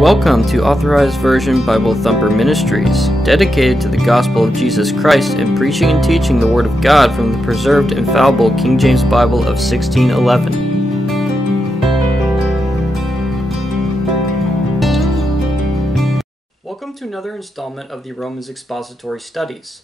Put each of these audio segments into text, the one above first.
Welcome to Authorized Version Bible Thumper Ministries, dedicated to the gospel of Jesus Christ and preaching and teaching the Word of God from the preserved infallible King James Bible of 1611. Welcome to another installment of the Romans Expository Studies.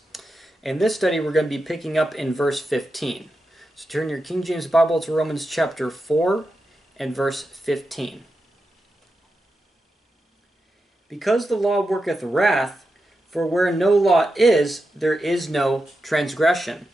In this study, we're going to be picking up in verse 15. So turn your King James Bible to Romans chapter 4 and verse 15. Because the law worketh wrath, for where no law is, there is no transgression.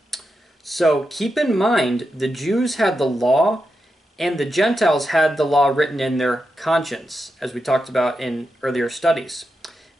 So keep in mind, the Jews had the law, and the Gentiles had the law written in their conscience, as we talked about in earlier studies.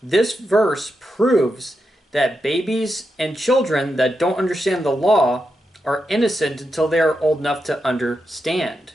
This verse proves that babies and children that don't understand the law are innocent until they are old enough to understand.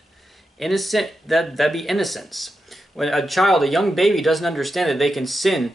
Innocent, that, that'd be innocence when a child, a young baby, doesn't understand that they can sin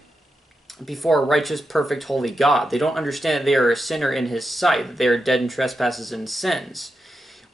before a righteous, perfect, holy God. They don't understand that they are a sinner in His sight, that they are dead in trespasses and sins.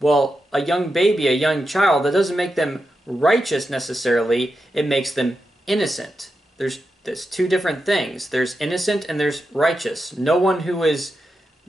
Well, a young baby, a young child, that doesn't make them righteous necessarily, it makes them innocent. There's, there's two different things there's innocent and there's righteous. No one who is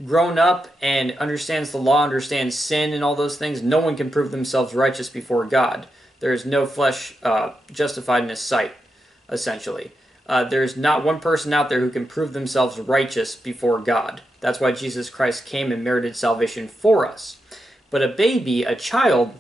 grown up and understands the law, understands sin and all those things, no one can prove themselves righteous before God. There is no flesh uh, justified in his sight, essentially. Uh, there's not one person out there who can prove themselves righteous before God. That's why Jesus Christ came and merited salvation for us. But a baby, a child,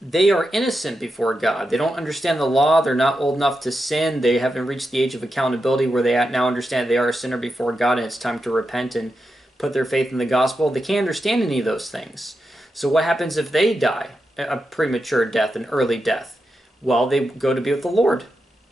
they are innocent before God. They don't understand the law. They're not old enough to sin. They haven't reached the age of accountability where they now understand they are a sinner before God and it's time to repent and put their faith in the gospel. They can't understand any of those things. So, what happens if they die? A premature death, an early death. Well, they go to be with the Lord.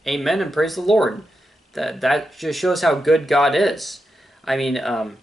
Amen and praise the Lord. That that just shows how good God is. I mean, um,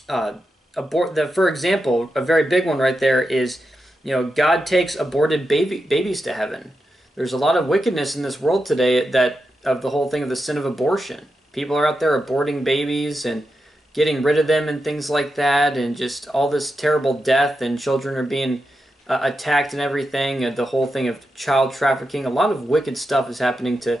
uh, abort the for example, a very big one right there is, you know, God takes aborted baby babies to heaven. There's a lot of wickedness in this world today that of the whole thing of the sin of abortion. People are out there aborting babies and getting rid of them and things like that, and just all this terrible death, and children are being uh, attacked and everything, uh, the whole thing of child trafficking. A lot of wicked stuff is happening to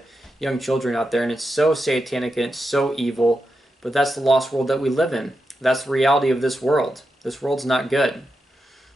young children out there, and it's so satanic and it's so evil. But that's the lost world that we live in. That's the reality of this world. This world's not good.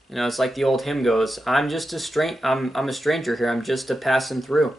You know, it's like the old hymn goes, "I'm just a stranger. I'm I'm a stranger here. I'm just a passing through."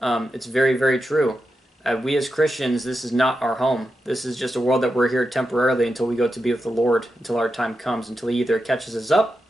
Um, it's very very true. Uh, we as Christians, this is not our home. This is just a world that we're here temporarily until we go to be with the Lord, until our time comes, until He either catches us up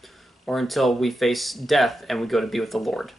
or until we face death and we go to be with the Lord.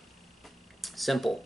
Simple.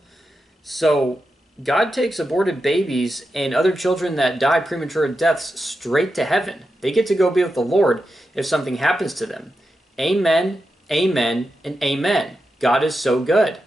So, God takes aborted babies and other children that die premature deaths straight to heaven. They get to go be with the Lord if something happens to them. Amen, amen, and amen. God is so good.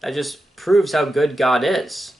That just proves how good God is.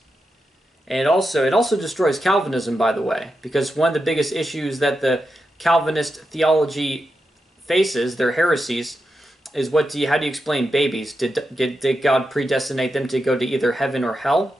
And it also it also destroys Calvinism, by the way, because one of the biggest issues that the Calvinist theology faces, their heresies, is what do you, how do you explain babies? Did, did, did God predestinate them to go to either heaven or hell?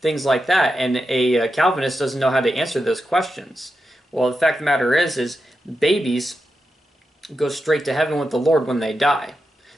Things like that. And a, a Calvinist doesn't know how to answer those questions. Well, the fact of the matter is, is babies go straight to heaven with the Lord when they die.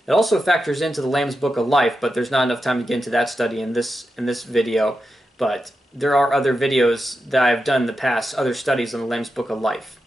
It also factors into the Lamb's Book of Life, but there's not enough time to get into that study in this in this video. But there are other videos that I've done in the past, other studies on the Lamb's Book of Life.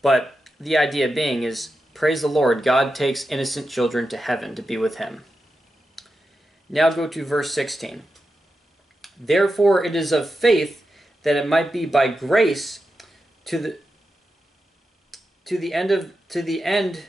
But the idea being is Praise the Lord, God takes innocent children to heaven to be with him. Now go to verse 16. Therefore it is of faith that it might be by grace to the to the end of to the end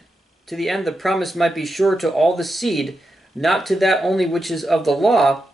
to the end the promise might be sure to all the seed, not to that only which is of the law,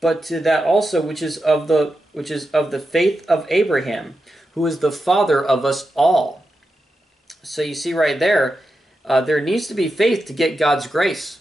but to that also which is of the which is of the faith of Abraham, who is the father of us all. So you see right there, uh, there needs to be faith to get God's grace.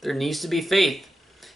There needs to be faith.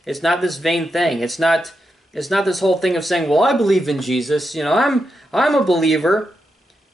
It's not this vain thing. It's not. It's not this whole thing of saying, "Well, I believe in Jesus." You know, I'm I'm a believer.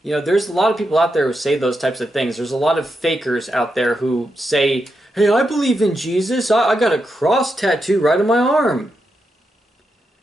You know, there's a lot of people out there who say those types of things. There's a lot of fakers out there who say, "Hey, I believe in Jesus. I, I got a cross tattoo right on my arm."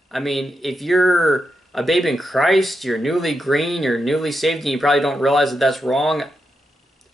I mean, if you're a babe in Christ, you're newly green, you're newly saved, and you probably don't realize that that's wrong.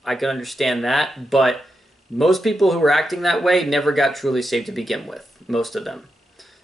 I can understand that, but most people who were acting that way never got truly saved to begin with. Most of them.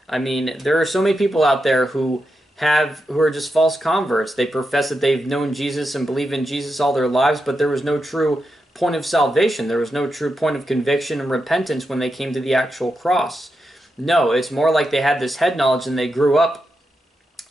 I mean, there are so many people out there who have who are just false converts. They profess that they've known Jesus and believe in Jesus all their lives, but there was no true point of salvation. There was no true point of conviction and repentance when they came to the actual cross. No, it's more like they had this head knowledge and they grew up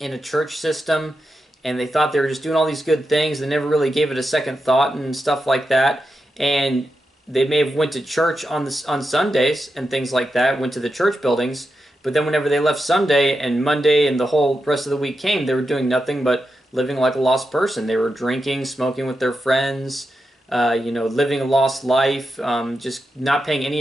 in a church system and they thought they were just doing all these good things. They never really gave it a second thought and stuff like that. And they may have went to church on the, on Sundays and things like that, went to the church buildings, but then whenever they left Sunday and Monday and the whole rest of the week came, they were doing nothing but living like a lost person. They were drinking, smoking with their friends, uh, you know, living a lost life, um, just not paying any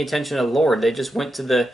attention to the Lord. They just went to the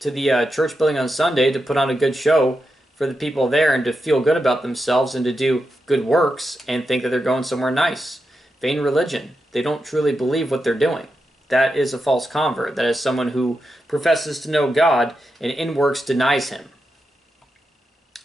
to the uh, church building on Sunday to put on a good show for the people there and to feel good about themselves and to do good works and think that they're going somewhere nice. Vain religion. They don't truly believe what they're doing that is a false convert. That is someone who professes to know God and in works denies Him.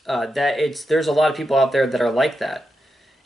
Uh, that it's there's a lot of people out there that are like that,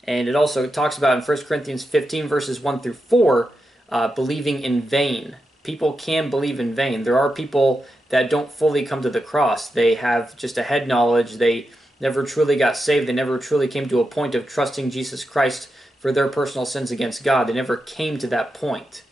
and it also talks about in 1 Corinthians 15 verses 1 through 4, uh, believing in vain. People can believe in vain. There are people that don't fully come to the cross. They have just a head knowledge. They never truly got saved. They never truly came to a point of trusting Jesus Christ for their personal sins against God. They never came to that point.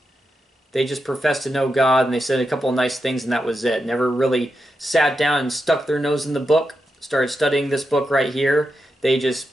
They just professed to know God and they said a couple of nice things and that was it. Never really sat down and stuck their nose in the book, started studying this book right here. They just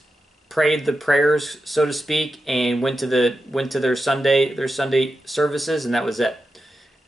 prayed the prayers, so to speak, and went to the went to their Sunday their Sunday services and that was it.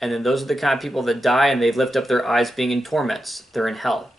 And then those are the kind of people that die and they lift up their eyes being in torments. They're in hell.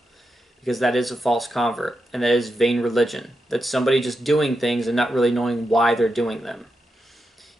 Because that is a false convert and that is vain religion. That's somebody just doing things and not really knowing why they're doing them.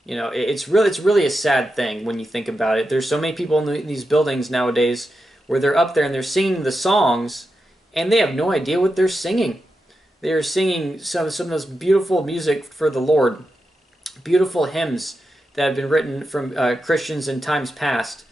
You know, it's really it's really a sad thing when you think about it. There's so many people in, the, in these buildings nowadays where they're up there and they're singing the songs, and they have no idea what they're singing. They are singing some some of those beautiful music for the Lord, beautiful hymns that have been written from uh, Christians in times past,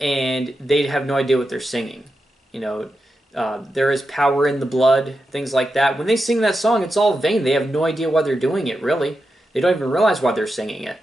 and they have no idea what they're singing. You know, uh, there is power in the blood, things like that. When they sing that song, it's all vain. They have no idea why they're doing it, really. They don't even realize why they're singing it.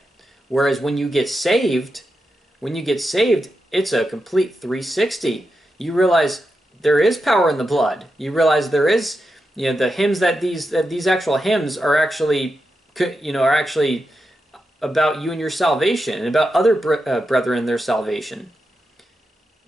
Whereas when you get saved, when you get saved, it's a complete 360. You realize there is power in the blood. You realize there is, you know, the hymns that these that these actual hymns are actually, you know, are actually about you and your salvation and about other uh, brethren and their salvation.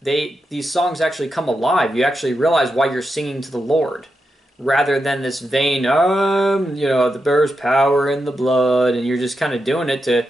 They these songs actually come alive. You actually realize why you're singing to the Lord rather than this vain, um, you know, the there's power in the blood, and you're just kind of doing it to,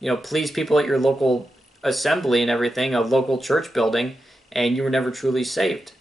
you know, please people at your local assembly and everything, a local church building, and you were never truly saved.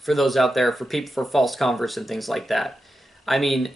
For those out there, for people, for false converts and things like that. I mean,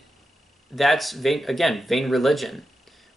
that's vain, again, vain religion.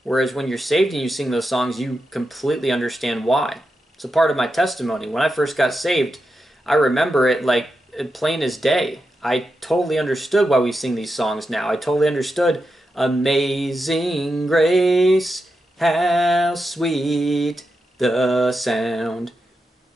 Whereas when you're saved and you sing those songs, you completely understand why. It's a part of my testimony. When I first got saved, I remember it like uh, plain as day. I totally understood why we sing these songs now. I totally understood Amazing Grace, how sweet the sound.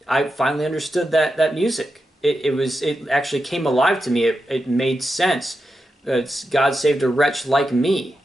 I finally understood that, that music. It, it was it actually came alive to me. It, it made sense. It's God saved a wretch like me.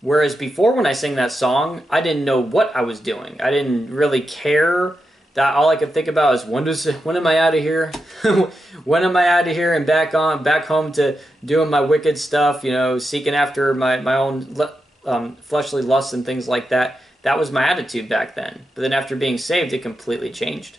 Whereas before, when I sang that song, I didn't know what I was doing. I didn't really care that all I could think about is when does when am I out of here? when am I out of here and back on back home to doing my wicked stuff? You know, seeking after my my own um, fleshly lusts and things like that. That was my attitude back then. But then after being saved, it completely changed.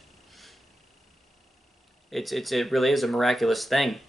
It's it's it really is a miraculous thing,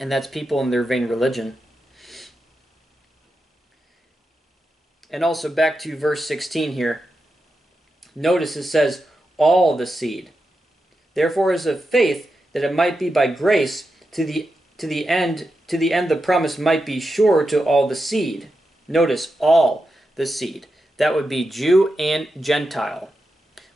and that's people in their vain religion. And also back to verse 16 here. Notice it says, all the seed. Therefore is of faith that it might be by grace to the to the end to the end the promise might be sure to all the seed. Notice all the seed. That would be Jew and Gentile.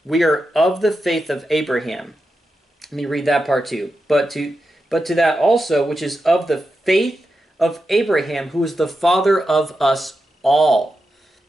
We are of the faith of Abraham. Let me read that part too. But to but to that also which is of the faith of Abraham, who is the father of us all.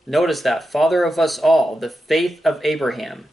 Notice that, father of us all, the faith of Abraham.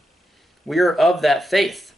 We are of that faith.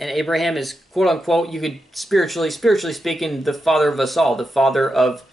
And Abraham is quote unquote, you could spiritually, spiritually speaking, the father of us all, the father of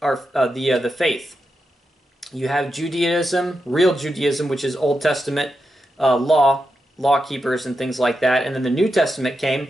our uh, the uh, the faith. You have Judaism, real Judaism, which is Old Testament uh, law, law keepers, and things like that. And then the New Testament came,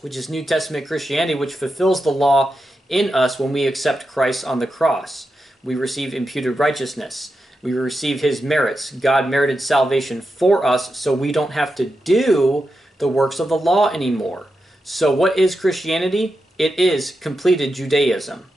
which is New Testament Christianity, which fulfills the law in us when we accept Christ on the cross. We receive imputed righteousness. We receive his merits. God merited salvation for us so we don't have to do the works of the law anymore. So, what is Christianity? It is completed Judaism.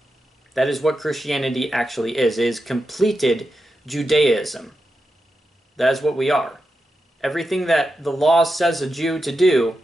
That is what Christianity actually is. It is completed Judaism. That is what we are. Everything that the law says a Jew to do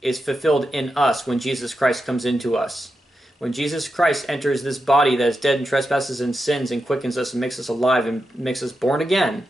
is fulfilled in us when Jesus Christ comes into us. When Jesus Christ enters this body that is dead in trespasses and sins and quickens us and makes us alive and makes us born again,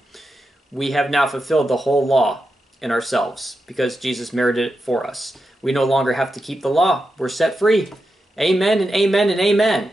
we have now fulfilled the whole law in ourselves because Jesus merited it for us. We no longer have to keep the law. We're set free. Amen and amen and amen.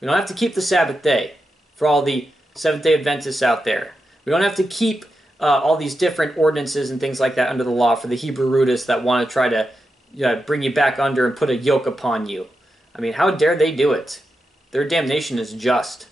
We don't have to keep the Sabbath day for all the Seventh day Adventists out there. We don't have to keep uh, all these different ordinances and things like that under the law for the Hebrew rooters that want to try to you know, bring you back under and put a yoke upon you. I mean, how dare they do it? Their damnation is just.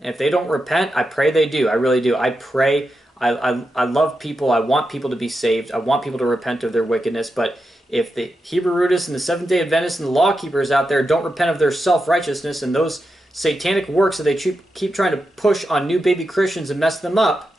And if they don't repent, I pray they do. I really do. I pray. I, I, I love people. I want people to be saved. I want people to repent of their wickedness. But if the Hebrew rooters and the Seventh day Adventists and the law keepers out there don't repent of their self righteousness and those satanic works that they keep trying to push on new baby Christians and mess them up,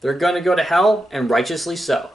they're going to go to hell, and righteously so.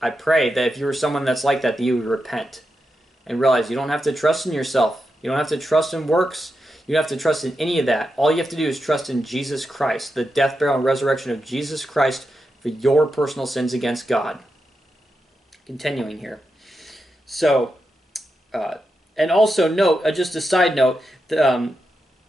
I pray that if you were someone that's like that, that you would repent and realize you don't have to trust in yourself. You don't have to trust in works. You don't have to trust in any of that. All you have to do is trust in Jesus Christ, the death, burial, and resurrection of Jesus Christ for your personal sins against God. Continuing here. So, uh, and also note, uh, just a side note, the, um,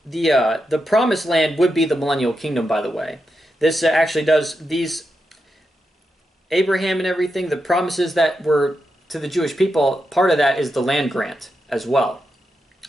the uh, the promised land would be the millennial kingdom. By the way, this uh, actually does these Abraham and everything. The promises that were to the Jewish people, part of that is the land grant as well,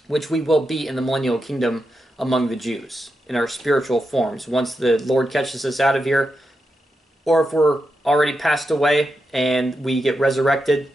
which we will be in the millennial kingdom among the Jews in our spiritual forms once the Lord catches us out of here, or if we're already passed away and we get resurrected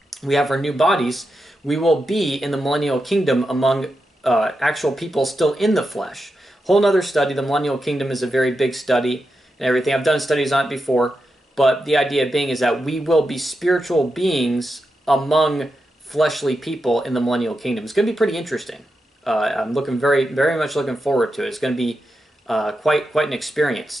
we have our new bodies, we will be in the millennial kingdom among uh, actual people still in the flesh. Whole nother study. The millennial kingdom is a very big study and everything. I've done studies on it before, but the idea being is that we will be spiritual beings among fleshly people in the millennial kingdom. It's going to be pretty interesting. Uh, I'm looking very, very much looking forward to it. It's going to be uh, quite, quite an experience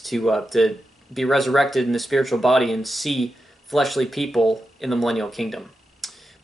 to uh, to be resurrected in the spiritual body and see fleshly people in the millennial kingdom.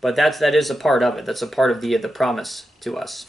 But that's that is a part of it. That's a part of the the promise to us.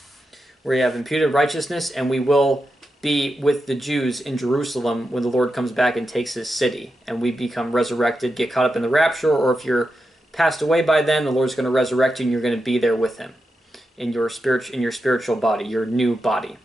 Where we have imputed righteousness, and we will be with the Jews in Jerusalem when the Lord comes back and takes his city, and we become resurrected, get caught up in the rapture, or if you're passed away by then, the Lord's going to resurrect you, and you're going to be there with him in your spirit in your spiritual body, your new body.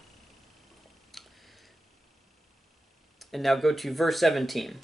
And now go to verse 17.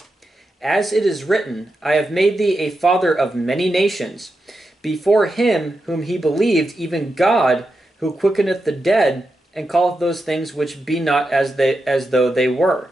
As it is written, I have made thee a father of many nations before him whom he believed, even God, who quickeneth the dead, and calleth those things which be not as they as though they were.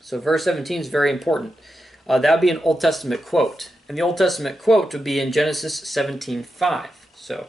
So verse 17 is very important. Uh, that would be an Old Testament quote. And the Old Testament quote would be in Genesis 17.5. So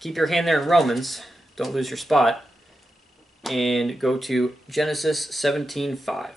keep your hand there in Romans. Don't lose your spot. And go to Genesis 17.5.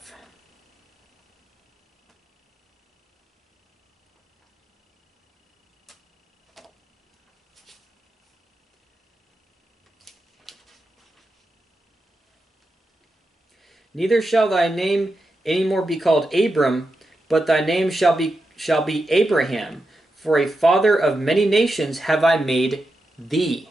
Neither shall thy name any more be called Abram, but thy name shall be shall be Abraham, for a father of many nations have I made thee.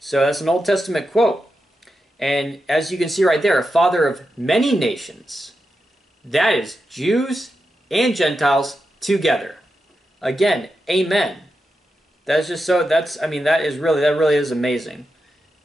So that's an Old Testament quote. And as you can see right there, a father of many nations. That is Jews and Gentiles together. Again, amen. That's just so that's I mean that is really that really is amazing.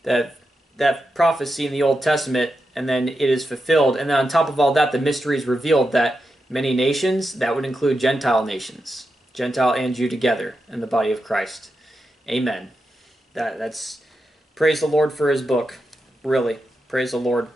That that prophecy in the Old Testament and then it is fulfilled. And then on top of all that, the mystery is revealed that many nations, that would include Gentile nations, Gentile and Jew together in the body of Christ. Amen. That that's praise the Lord for his book. Really. Praise the Lord.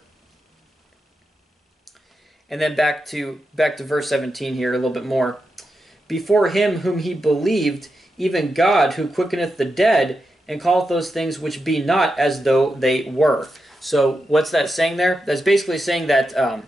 And then back to back to verse 17 here a little bit more. Before him whom he believed, even God who quickeneth the dead, and calleth those things which be not as though they were. So what's that saying there? That's basically saying that um,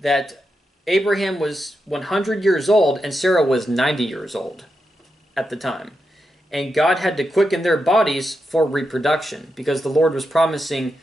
that Abraham was 100 years old and Sarah was 90 years old at the time. and God had to quicken their bodies for reproduction because the Lord was promising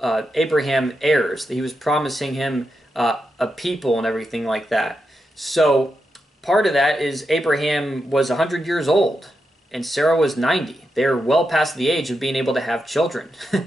uh, Abraham heirs. That he was promising him uh, a people and everything like that. So part of that is Abraham was 100 years old and Sarah was 90. They're well past the age of being able to have children.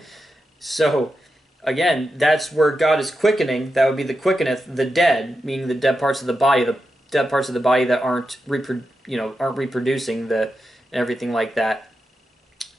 so again, that's where God is quickening. That would be the quickeneth the dead, meaning the dead parts of the body, the dead parts of the body that aren't you know aren't reproducing the and everything like that.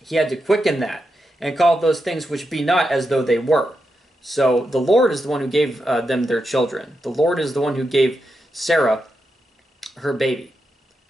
He had to quicken that and call those things which be not as though they were. So the Lord is the one who gave uh, them their children. The Lord is the one who gave Sarah her baby,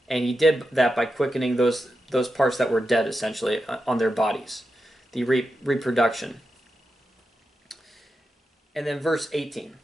and He did that by quickening those those parts that were dead, essentially, uh, on their bodies, the re- reproduction. And then verse 18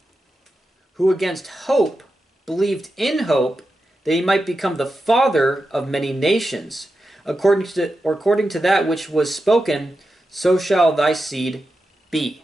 Who against hope believed in hope that he might become the father of many nations, according to, or according to that which was spoken, so shall thy seed be.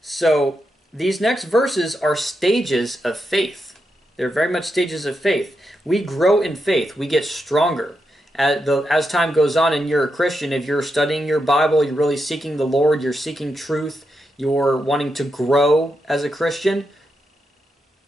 So these next verses are stages of faith. They're very much stages of faith. We grow in faith, we get stronger. As, the, as time goes on and you're a Christian, if you're studying your Bible, you're really seeking the Lord, you're seeking truth, you're wanting to grow as a Christian,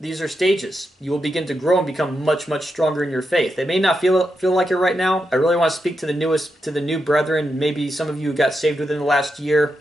these are stages. You will begin to grow and become much, much stronger in your faith. They may not feel feel like it right now. I really want to speak to the newest, to the new brethren. Maybe some of you got saved within the last year,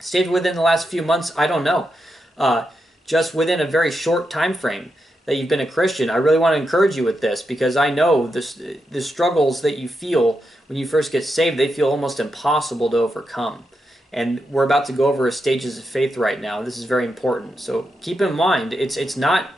saved within the last few months. I don't know. Uh, just within a very short time frame that you've been a Christian. I really want to encourage you with this because I know this, the struggles that you feel when you first get saved. They feel almost impossible to overcome. And we're about to go over stages of faith right now. This is very important. So keep in mind, it's it's not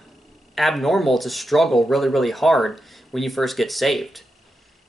abnormal to struggle really, really hard when you first get saved.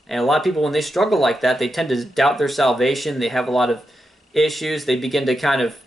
And a lot of people, when they struggle like that, they tend to doubt their salvation. They have a lot of issues. They begin to kind of,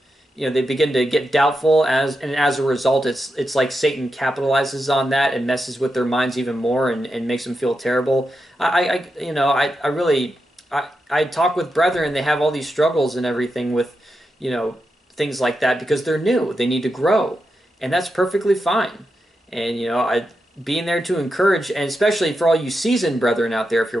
you know, they begin to get doubtful, as and as a result, it's it's like Satan capitalizes on that and messes with their minds even more and, and makes them feel terrible. I, I you know, I, I really I, I talk with brethren, they have all these struggles and everything with, you know, things like that because they're new. They need to grow. And that's perfectly fine. And, you know, I being there to encourage, and especially for all you seasoned brethren out there, if you're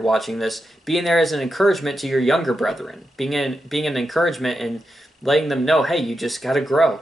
watching this, being there as an encouragement to your younger brethren, being in, being an encouragement and letting them know, hey, you just got to grow.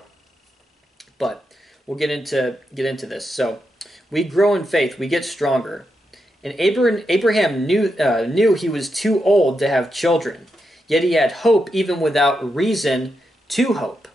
But we'll get into get into this. So we grow in faith, we get stronger. And Abraham knew, uh, knew he was too old to have children, yet he had hope even without reason to hope.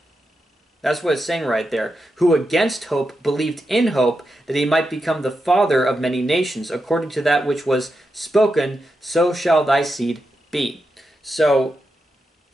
That's what it's saying right there. Who against hope believed in hope that he might become the father of many nations, according to that which was spoken, so shall thy seed be. So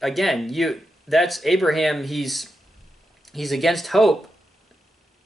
again, you that's Abraham, he's he's against hope.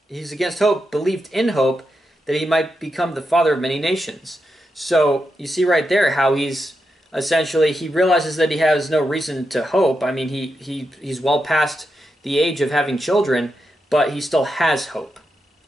He's against hope, believed in hope that he might become the father of many nations. So you see right there how he's essentially he realizes that he has no reason to hope. I mean, he he he's well past the age of having children, but he still has hope.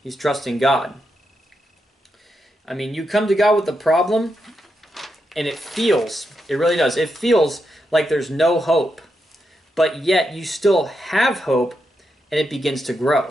He's trusting God. I mean, you come to God with a problem, and it feels, it really does, it feels like there's no hope, but yet you still have hope, and it begins to grow.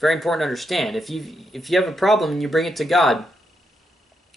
Very important to understand. If you if you have a problem and you bring it to God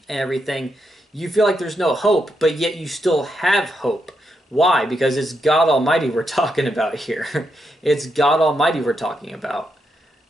and everything, you feel like there's no hope, but yet you still have hope. Why? Because it's God Almighty we're talking about here. it's God Almighty we're talking about.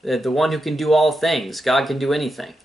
The, the one who can do all things. God can do anything.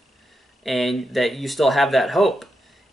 And that you still have that hope.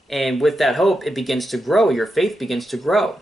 And with that hope, it begins to grow. Your faith begins to grow.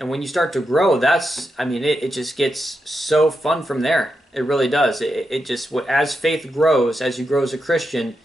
And when you start to grow, that's, I mean, it, it just gets so fun from there. It really does. It, it just as faith grows, as you grow as a Christian,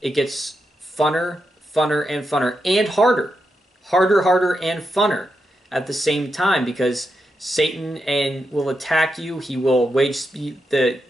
it gets funner, funner, and funner, and harder, harder, harder, and funner at the same time because Satan and will attack you. He will wage the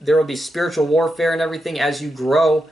there will be spiritual warfare and everything as you grow.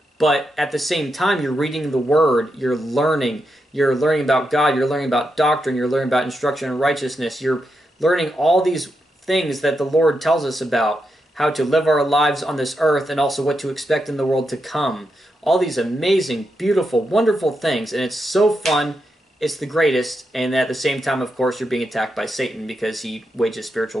But at the same time, you're reading the Word, you're learning, you're learning about God, you're learning about doctrine, you're learning about instruction and righteousness, you're learning all these things that the Lord tells us about how to live our lives on this earth and also what to expect in the world to come. All these amazing, beautiful, wonderful things, and it's so fun. It's the greatest, and at the same time, of course, you're being attacked by Satan because he wages spiritual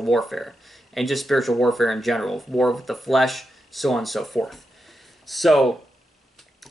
warfare and just spiritual warfare in general, war with the flesh, so on and so forth. So,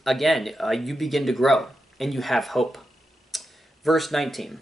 again, uh, you begin to grow and you have hope. Verse 19.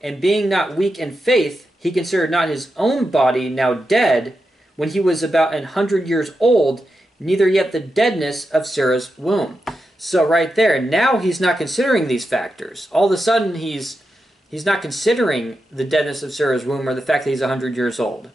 And being not weak in faith, he considered not his own body now dead when he was about an hundred years old, neither yet the deadness of Sarah's womb. So right there, now he's not considering these factors. All of a sudden, he's he's not considering the deadness of Sarah's womb or the fact that he's a hundred years old.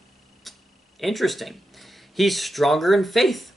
Interesting. He's stronger in faith.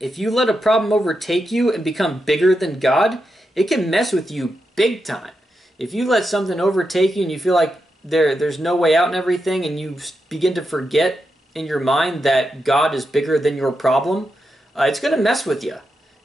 If you let a problem overtake you and become bigger than God, it can mess with you big time. If you let something overtake you and you feel like there there's no way out and everything and you begin to forget in your mind that God is bigger than your problem, uh, it's going to mess with you.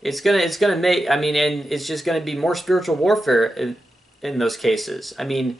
It's gonna it's gonna make I mean, and it's just going to be more spiritual warfare in, in those cases. I mean,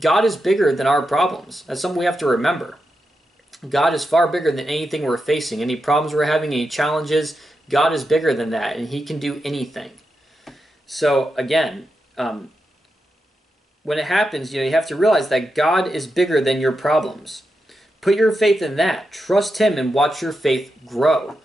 God is bigger than our problems. That's something we have to remember. God is far bigger than anything we're facing, any problems we're having, any challenges. God is bigger than that, and He can do anything. So again, um, when it happens, you know you have to realize that God is bigger than your problems. Put your faith in that. Trust Him and watch your faith grow.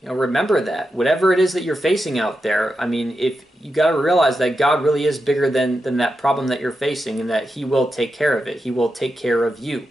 You know, remember that. Whatever it is that you're facing out there, I mean, if you got to realize that God really is bigger than than that problem that you're facing, and that He will take care of it. He will take care of you.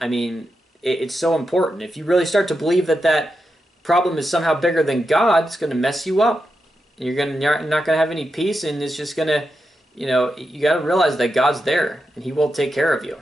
I mean, it, it's so important. If you really start to believe that that problem is somehow bigger than God, it's going to mess you up. You're gonna you're not going to have any peace, and it's just going to, you know, you got to realize that God's there and He will take care of you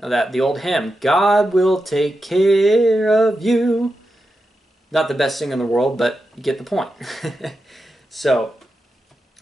Now that the old hymn, God will take care of you. Not the best thing in the world, but you get the point. so,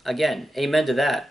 again, amen to that.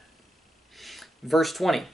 Verse 20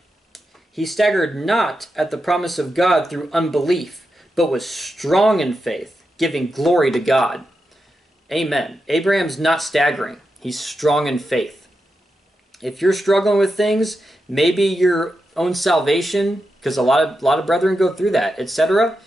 He staggered not at the promise of God through unbelief, but was strong in faith, giving glory to God. Amen. Abraham's not staggering, he's strong in faith. If you're struggling with things, maybe your own salvation because a lot of a lot of brethren go through that, etc.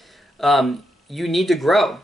Um, you need to grow.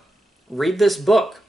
Read this book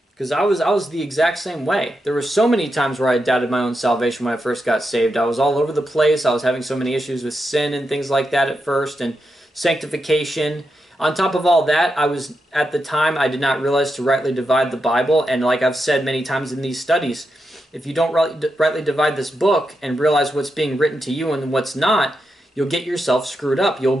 because I was I was the exact same way. There were so many times where I doubted my own salvation when I first got saved. I was all over the place. I was having so many issues with sin and things like that at first, and sanctification. On top of all that, I was at the time I did not realize to rightly divide the Bible, and like I've said many times in these studies, if you don't rightly divide this book and realize what's being written to you and what's not, you'll get yourself screwed up. You'll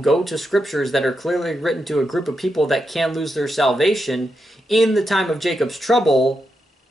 go to scriptures that are clearly written to a group of people that can lose their salvation in the time of Jacob's trouble.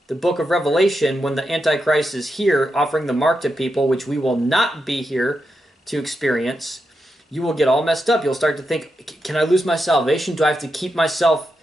The book of Revelation, when the Antichrist is here offering the mark to people, which we will not be here to experience, you will get all messed up. You'll start to think, can I lose my salvation? Do I have to keep myself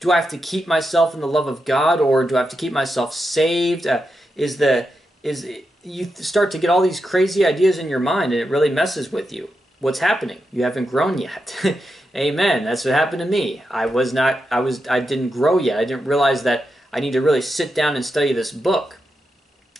do I have to keep myself in the love of God or do I have to keep myself saved? Uh, is the is you start to get all these crazy ideas in your mind and it really messes with you. What's happening? You haven't grown yet. Amen. That's what happened to me. I was not I was I didn't grow yet. I didn't realize that I need to really sit down and study this book.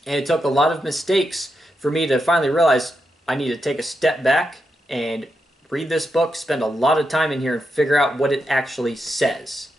And it took a lot of mistakes for me to finally realize I need to take a step back and read this book, spend a lot of time in here and figure out what it actually says.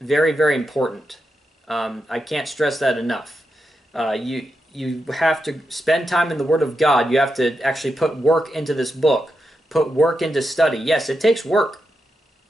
Very, very important. Um, I can't stress that enough. Uh, you you have to spend time in the Word of God. You have to actually put work into this book, put work into study. Yes, it takes work.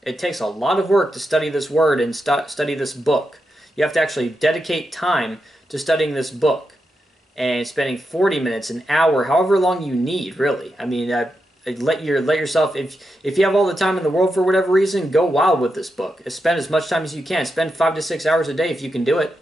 It takes a lot of work to study this Word and stu- study this book. You have to actually dedicate time to studying this book and spending 40 minutes, an hour, however long you need, really. I mean, uh, let your let yourself if if you have all the time in the world for whatever reason, go wild with this book. Spend as much time as you can. Spend five to six hours a day if you can do it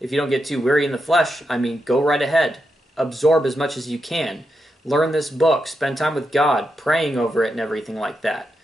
if you don't get too weary in the flesh, I mean, go right ahead. Absorb as much as you can. Learn this book. Spend time with God, praying over it and everything like that.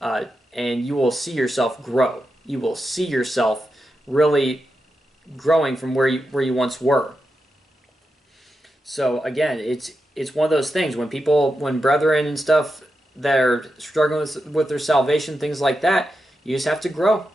Uh, and you will see yourself grow. You will see yourself really growing from where you, where you once were. So again, it's it's one of those things when people, when brethren and stuff that are struggling with, with their salvation, things like that, you just have to grow.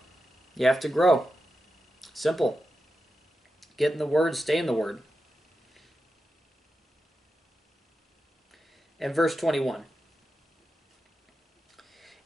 You have to grow. Simple. Get in the Word, stay in the Word. And verse 21.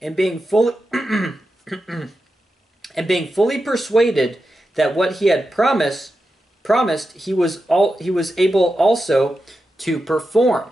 And being fully and being fully persuaded that what he had promised promised he was all he was able also to perform.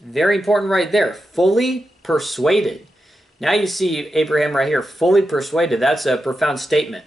Very important right there. Fully persuaded. Now you see Abraham right here, fully persuaded. That's a profound statement.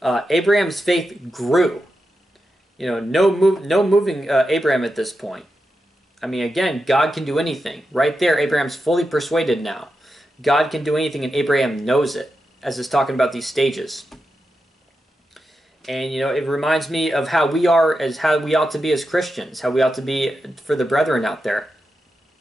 Uh, Abraham's faith grew. You know, no move, no moving uh, Abraham at this point. I mean, again, God can do anything. Right there, Abraham's fully persuaded now. God can do anything, and Abraham knows it, as it's talking about these stages. And you know, it reminds me of how we are as how we ought to be as Christians, how we ought to be for the brethren out there.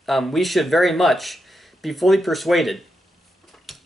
Um, we should very much be fully persuaded.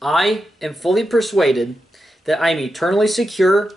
I am fully persuaded that I am eternally secure,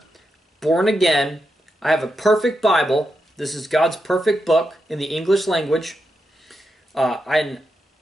born again. I have a perfect Bible. This is God's perfect book in the English language. Uh, I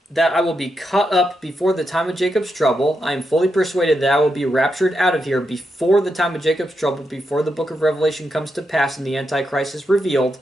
that I will be cut up before the time of Jacob's trouble. I am fully persuaded that I will be raptured out of here before the time of Jacob's trouble, before the book of Revelation comes to pass and the Antichrist is revealed.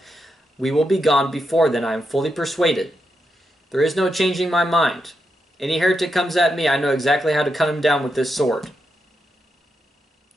We will be gone before then. I am fully persuaded. There is no changing my mind. Any heretic comes at me, I know exactly how to cut him down with this sword.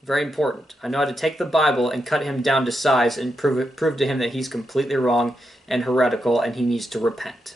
Very important. I know how to take the Bible and cut him down to size and prove, prove to him that he's completely wrong and heretical and he needs to repent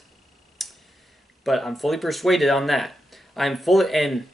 but I'm fully persuaded on that. I'm fully and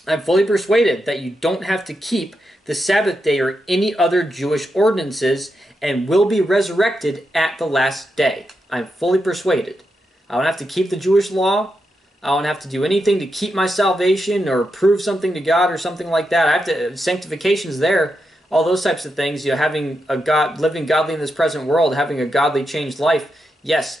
I'm fully persuaded that you don't have to keep the Sabbath day or any other Jewish ordinances and will be resurrected at the last day. I'm fully persuaded. I don't have to keep the Jewish law. I don't have to do anything to keep my salvation or prove something to God or something like that. I have to sanctification's there. All those types of things, you know, having a God living godly in this present world, having a godly changed life. Yes,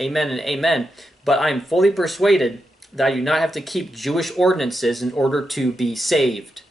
amen and amen. But I am fully persuaded that I do not have to keep Jewish ordinances in order to be saved.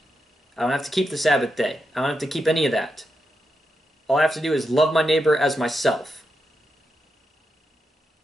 I don't have to keep the Sabbath day. I don't have to keep any of that. All I have to do is love my neighbor as myself.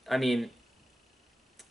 I mean,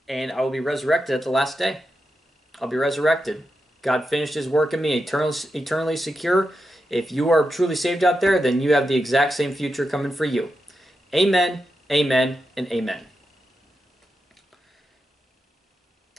and I will be resurrected at the last day. I'll be resurrected. God finished his work in me, eternally, eternally secure. If you are truly saved out there, then you have the exact same future coming for you. Amen, amen, and amen.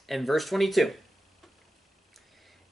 and verse 22.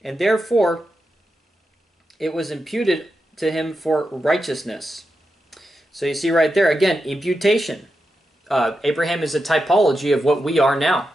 And therefore it was imputed to him for righteousness. So you see right there, again, imputation. Uh, Abraham is a typology of what we are now.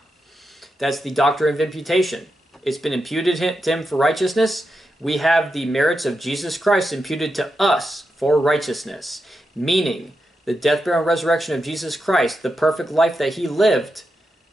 That's the doctrine of imputation. It's been imputed to him for righteousness. We have the merits of Jesus Christ imputed to us for righteousness. Meaning, the death, burial, and resurrection of Jesus Christ, the perfect life that he lived,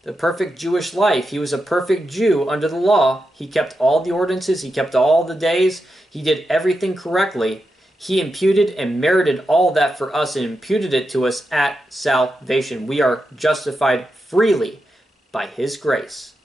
the perfect Jewish life. He was a perfect Jew under the law. He kept all the ordinances, he kept all the days, he did everything correctly. He imputed and merited all that for us and imputed it to us at salvation. We are justified freely by his grace.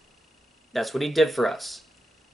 That's what he did for us.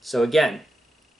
So again,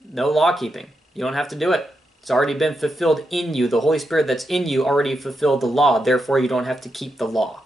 no law keeping. You don't have to do it. It's already been fulfilled in you. The Holy Spirit that's in you already fulfilled the law. Therefore, you don't have to keep the law.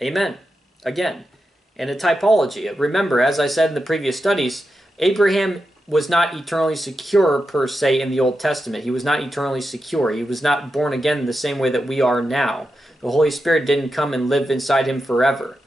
Amen again. And a typology. Remember, as I said in the previous studies, Abraham was not eternally secure per se in the Old Testament. He was not eternally secure. He was not born again the same way that we are now. The Holy Spirit didn't come and live inside him forever.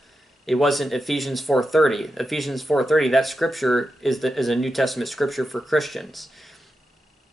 It wasn't Ephesians 4:30. Ephesians 4:30, that scripture is the, is a New Testament scripture for Christians.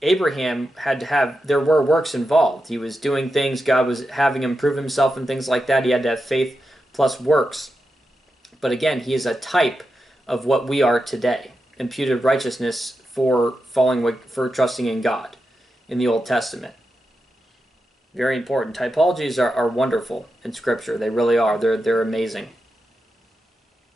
Abraham had to have there were works involved. He was doing things, God was having him prove himself and things like that. He had to have faith plus works. But again, he is a type of what we are today imputed righteousness for falling for trusting in God in the Old Testament. Very important. Typologies are, are wonderful in Scripture. They really are. They're, they're amazing.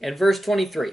And verse 23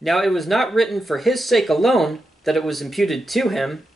Now it was not written for his sake alone that it was imputed to him,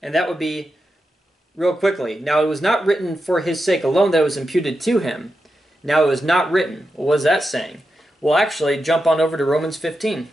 and that would be real quickly. Now, it was not written for his sake alone that it was imputed to him. Now, it was not written. Well, what is that saying? Well, actually, jump on over to Romans 15.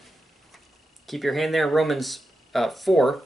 Keep your hand there Romans uh, 4.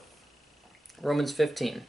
Romans 15.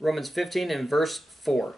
Romans 15 and verse 4.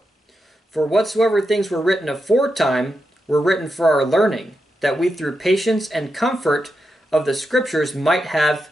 For whatsoever things were written aforetime were written for our learning, that we through patience and comfort of the scriptures might have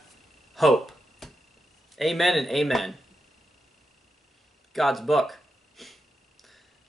hope. Amen and amen. God's book.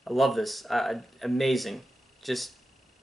I love this. Uh, amazing. Just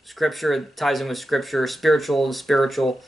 scripture ties in with scripture, spiritual and spiritual.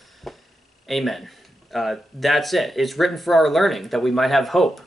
Amen. Uh, that's it. It's written for our learning that we might have hope.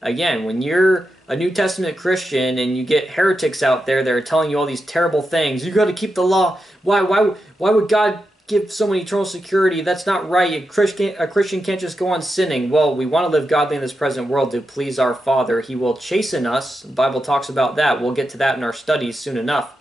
Again, when you're a New Testament Christian and you get heretics out there that are telling you all these terrible things, you got to keep the law. Why? Why? Why would God give someone eternal security. That's not right. A Christian, a Christian can't just go on sinning. Well, we want to live godly in this present world to please our Father. He will chasten us. The Bible talks about that. We'll get to that in our studies soon enough.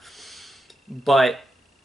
But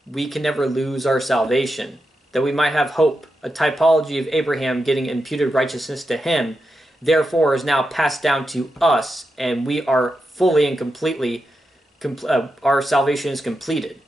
we can never lose our salvation. That we might have hope. A typology of Abraham getting imputed righteousness to him, therefore, is now passed down to us, and we are fully and completely, compl- uh, our salvation is completed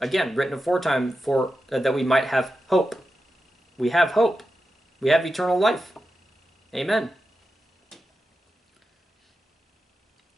again written aforetime for uh, that we might have hope. We have hope. We have eternal life. Amen.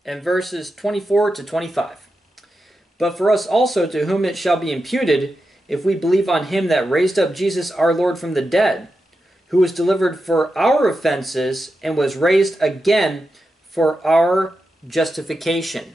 And verses 24 to 25 but for us also to whom it shall be imputed if we believe on him that raised up jesus our lord from the dead who was delivered for our offenses and was raised again for our justification.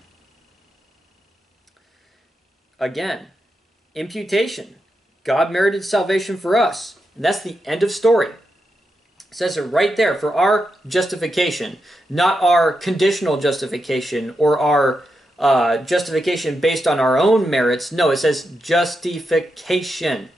Again imputation. God merited salvation for us. And that's the end of story. It says it right there for our justification, not our conditional justification or our uh, justification based on our own merits. No, it says justification.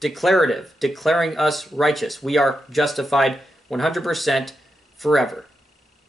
Declarative, declaring us righteous. We are justified 100% forever.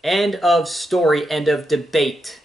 End of story, end of debate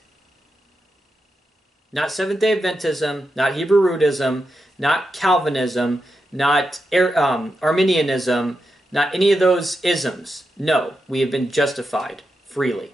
not Seventh day Adventism, not Hebrew Rootism, not Calvinism, not um, Arminianism, not any of those isms. No, we have been justified freely.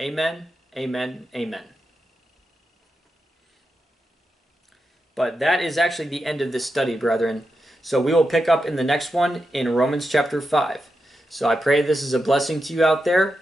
Amen, amen, amen. But that is actually the end of this study, brethren. So we will pick up in the next one in Romans chapter 5. So I pray this is a blessing to you out there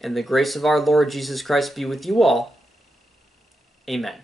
and the grace of our Lord Jesus Christ be with you all. Amen.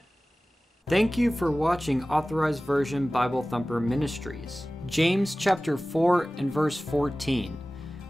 Thank you for watching Authorized Version Bible Thumper Ministries. James chapter 4 and verse 14.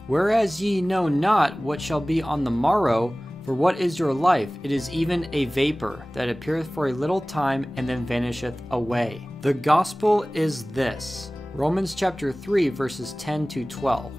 Whereas ye know not what shall be on the morrow, for what is your life? It is even a vapor that appeareth for a little time and then vanisheth away. The gospel is this Romans chapter 3, verses 10 to 12.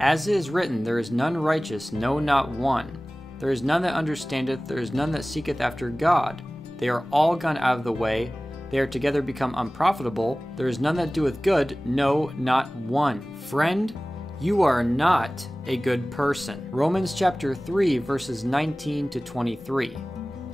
As it is written, There is none righteous, no, not one. There is none that understandeth, there is none that seeketh after God. They are all gone out of the way. They are together become unprofitable. There is none that doeth good, no, not one. Friend, you are not a good person. Romans chapter 3, verses 19 to 23.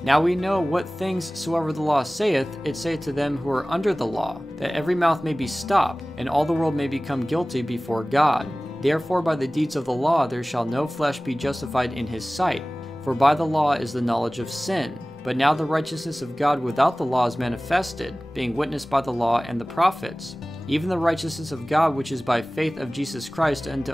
Now we know what things soever the law saith, it saith to them who are under the law, that every mouth may be stopped, and all the world may become guilty before God. Therefore, by the deeds of the law, there shall no flesh be justified in his sight. For by the law is the knowledge of sin. But now the righteousness of God without the law is manifested, being witnessed by the law and the prophets. Even the righteousness of God which is by faith of Jesus Christ unto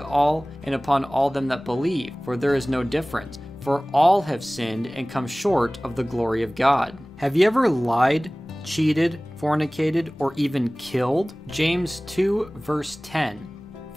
all and upon all them that believe, for there is no difference. For all have sinned and come short of the glory of God. Have you ever lied, cheated, fornicated, or even killed? James 2, verse 10.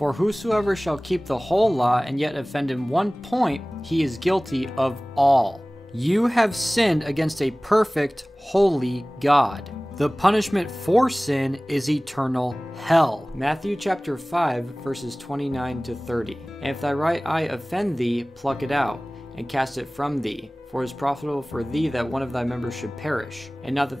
For whosoever shall keep the whole law and yet offend in one point, he is guilty of all. You have sinned against a perfect, holy God. The punishment for sin is eternal hell. Matthew chapter 5, verses 29 to 30. And if thy right eye offend thee, pluck it out, and cast it from thee. For it is profitable for thee that one of thy members should perish, and not that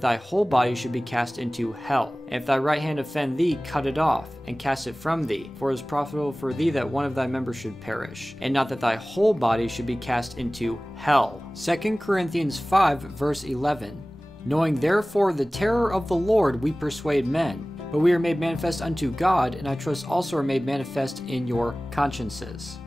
thy whole body should be cast into hell. And if thy right hand offend thee, cut it off, and cast it from thee. For it is profitable for thee that one of thy members should perish, and not that thy whole body should be cast into hell. 2 Corinthians 5, verse 11. Knowing therefore the terror of the Lord, we persuade men. But we are made manifest unto God, and I trust also are made manifest in your consciences.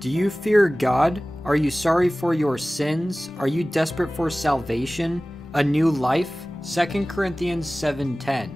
Do you fear God? Are you sorry for your sins? Are you desperate for salvation? A new life? 2 Corinthians 7:10.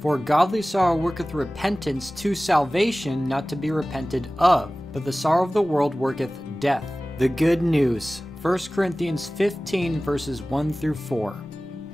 For godly sorrow worketh repentance to salvation, not to be repented of, but the sorrow of the world worketh death. The good news. 1 Corinthians 15 verses 1 through 4.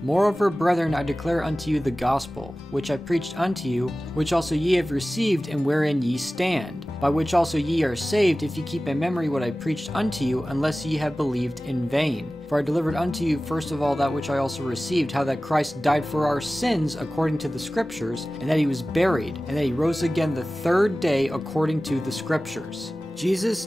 Moreover, brethren, I declare unto you the gospel, which I preached unto you, which also ye have received, and wherein ye stand, by which also ye are saved, if ye keep in memory what I preached unto you, unless ye have believed in vain. For I delivered unto you first of all that which I also received, how that Christ died for our sins according to the Scriptures, and that he was buried, and that he rose again the third day according to the Scriptures Jesus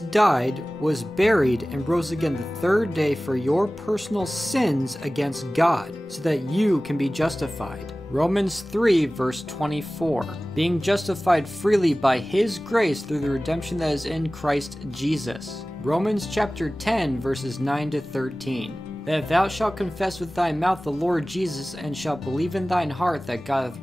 died, was buried, and rose again the third day for your personal sins against God, so that you can be justified. Romans 3, verse 24. Being justified freely by His grace through the redemption that is in Christ Jesus. Romans chapter 10, verses 9 to 13. That thou shalt confess with thy mouth the Lord Jesus, and shalt believe in thine heart that God hath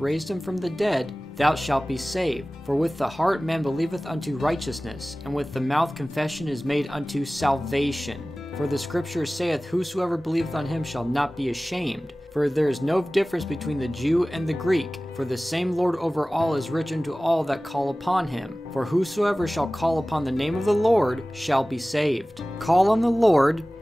raised him from the dead, thou shalt be saved. For with the heart man believeth unto righteousness, and with the mouth confession is made unto salvation. For the scripture saith, Whosoever believeth on him shall not be ashamed. For there is no difference between the Jew and the Greek, for the same Lord over all is rich unto all that call upon him. For whosoever shall call upon the name of the Lord shall be saved. Call on the Lord,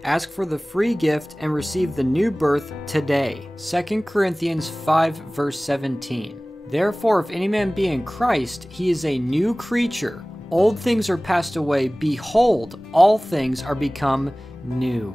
ask for the free gift, and receive the new birth today. 2 Corinthians 5, verse 17. Therefore, if any man be in Christ, he is a new creature. Old things are passed away. Behold, all things are become new.